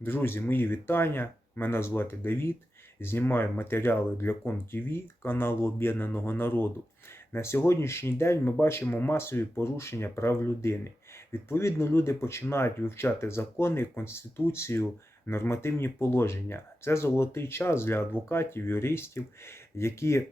Друзі, мої вітання. Мене звати Давід. Знімаю матеріали для КонТВ, каналу Об'єднаного Народу. На сьогоднішній день ми бачимо масові порушення прав людини. Відповідно, люди починають вивчати закони, конституцію, нормативні положення. Це золотий час для адвокатів, юристів, які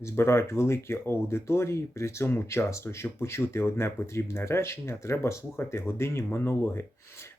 збирають великі аудиторії. При цьому часто, щоб почути одне потрібне речення, треба слухати годинні монологи.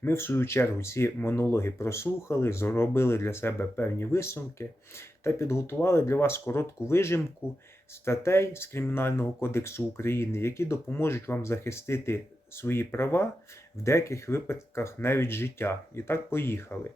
Ми, в свою чергу, ці монологи прослухали, зробили для себе певні висновки та підготували для вас коротку вижимку статей з Кримінального кодексу України, які допоможуть вам захистити свої права в деяких випадках навіть життя. І так поїхали.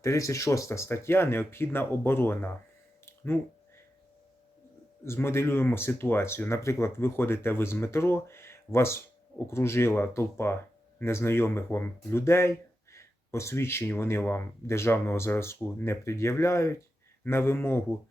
36 стаття необхідна оборона. Ну, змоделюємо ситуацію. Наприклад, ви ходите ви з метро, вас окружила толпа незнайомих вам людей, посвідчень вони вам державного зразку не пред'являють на вимогу.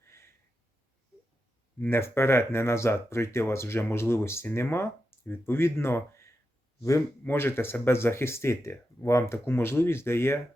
Не вперед, не назад пройти у вас вже можливості нема. Відповідно, ви можете себе захистити. Вам таку можливість дає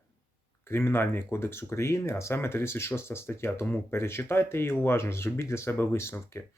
Кримінальний кодекс України, а саме 36 стаття. Тому перечитайте її уважно, зробіть для себе висновки.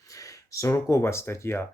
40 стаття.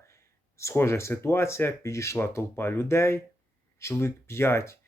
Схожа ситуація, підійшла толпа людей, чоловік 5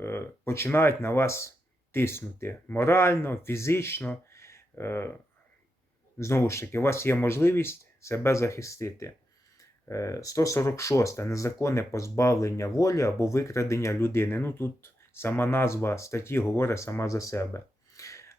е, починають на вас тиснути морально, фізично. Е, Знову ж таки, у вас є можливість себе захистити. Е, 146. Незаконне позбавлення волі або викрадення людини. Ну тут сама назва статті говорить сама за себе.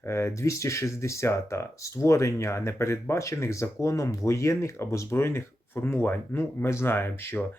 Е, 260. Створення непередбачених законом воєнних або збройних формувань. Ну, ми знаємо, що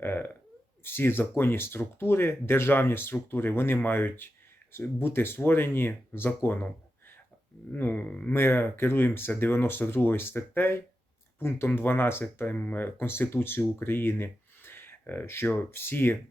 е, всі законні структури, державні структури, вони мають бути створені законом. Ну, Ми керуємося 92 статтею, пунктом 12 е, Конституції України, е, що всі е,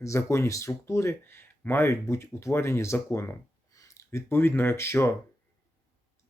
законні структури мають бути утворені законом. Відповідно, якщо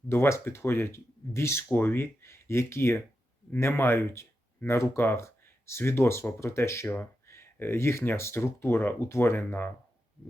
до вас підходять військові, які не мають на руках свідоцтва про те, що е, їхня структура утворена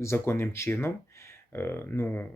законним чином, е, ну,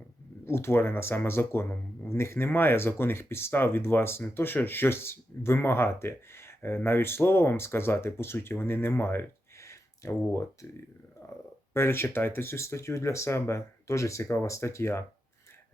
утворена саме законом, в них немає законних підстав від вас не то, що щось вимагати, е, навіть слово вам сказати, по суті, вони не мають. От. Перечитайте цю статтю для себе, дуже цікава стаття.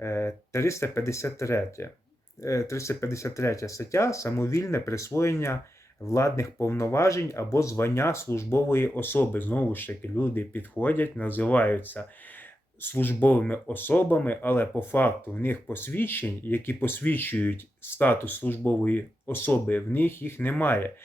Е, 353. Е, 353 стаття самовільне присвоєння владних повноважень або звання службової особи. Знову ж таки, люди підходять, називаються службовими особами, але по факту в них посвідчень, які посвідчують статус службової особи, в них їх немає.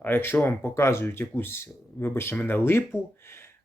А якщо вам показують якусь, вибачте мене, липу,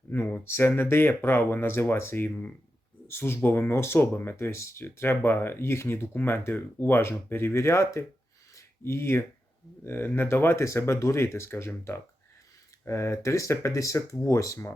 ну, це не дає право називатися їм службовими особами. Тобто треба їхні документи уважно перевіряти і е, не давати себе дурити, скажімо так. Е, 358.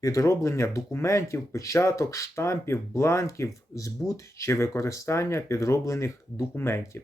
Підроблення документів, печаток, штампів, бланків, збут чи використання підроблених документів.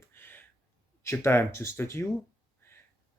Читаємо цю статтю.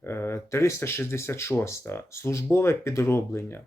Е, 366. Службове підроблення.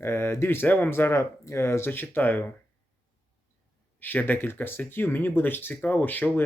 Е, Дивіться, я вам зараз е, зачитаю ще декілька статтів. Мені буде цікаво, що ви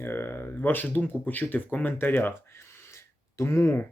е, вашу думку почути в коментарях. Тому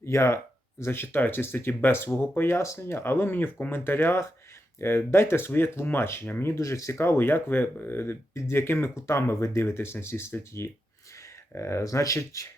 я зачитаю ці статті без свого пояснення, а ви мені в коментарях е, дайте своє тлумачення. Мені дуже цікаво, як ви, е, під якими кутами ви дивитесь на ці статті. Е, Значить,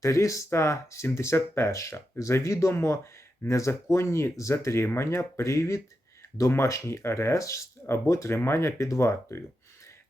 371. Завідомо незаконні затримання, привід, домашній арешт або тримання під вартою.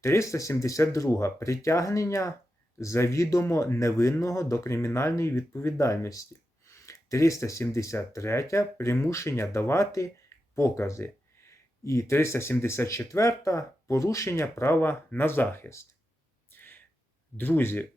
372. Притягнення завідомо невинного до кримінальної відповідальності. 373. Примушення давати покази. І 374. Порушення права на захист. Друзі,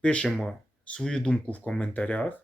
пишемо свою думку в коментарях.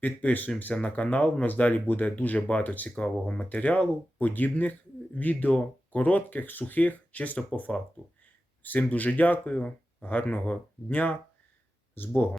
Підписуємося на канал. У нас далі буде дуже багато цікавого матеріалу, подібних відео, коротких, сухих, чисто по факту. Всім дуже дякую, гарного дня, з Богом!